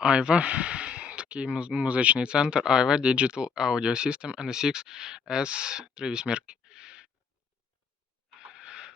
Айва. Такий музичний центр. Айва Digital Audio System NSX S3.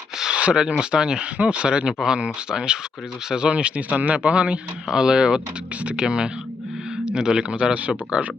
В середньому стані, ну, в середньо поганому стані, скоріше за все. Зовнішній стан непоганий, але от з такими недоліками. Зараз все покажу.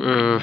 Е,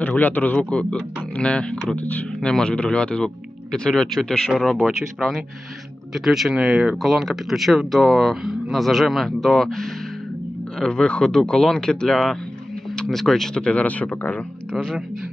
регулятор звуку не крутиться. Не може відрегулювати звук. Підсилювач чути, що робочий, справний. Підключений, колонка підключив до, на зажими до е, виходу колонки для низької частоти. Зараз все покажу. Теж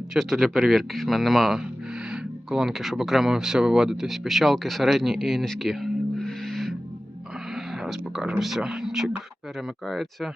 чисто для перевірки. У мене немає колонки, щоб окремо все виводити. Піщалки, середні і низькі. Зараз покажу все. Чик перемикається.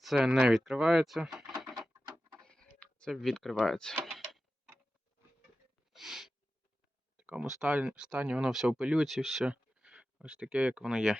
Це не відкривається. Це відкривається. В такому стані, воно все в пилюці, все ось таке, як воно є.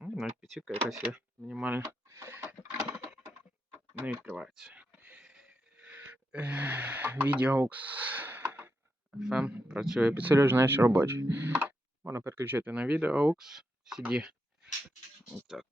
Ну, Навіть підсітка якась є мінімальна. Не відкривається. Videox FM працює. Підсилювач, знаєш, робочий. Можна переключити на Videox CD. Так.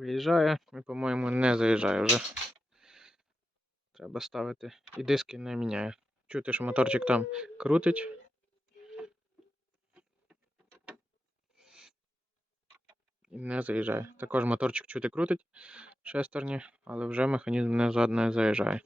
Виїжджає і, по-моєму, не заїжджає вже. Треба ставити. І диски не міняє. Чути, що моторчик там крутить. І не заїжджає. Також моторчик чути крутить шестерні, але вже механізм не зад не заїжджає.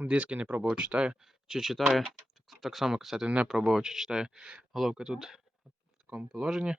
Диски не пробував читає. Чи читає. Так, так само касети не пробував, чи читає. Головка тут в такому положенні.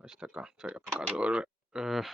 Ось така. Це я показував вже. Е,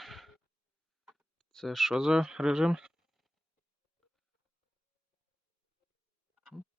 Це що за режим?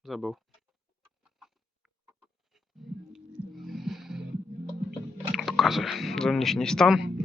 Забув. Показую зовнішній стан.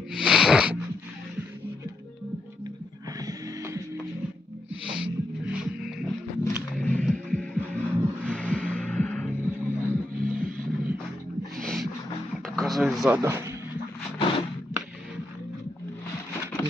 Показую ззаду.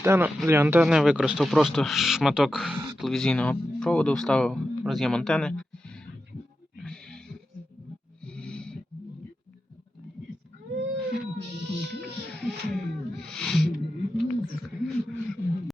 антенну. Для антени використав просто шматок телевізійного проводу, вставив роз'єм антени.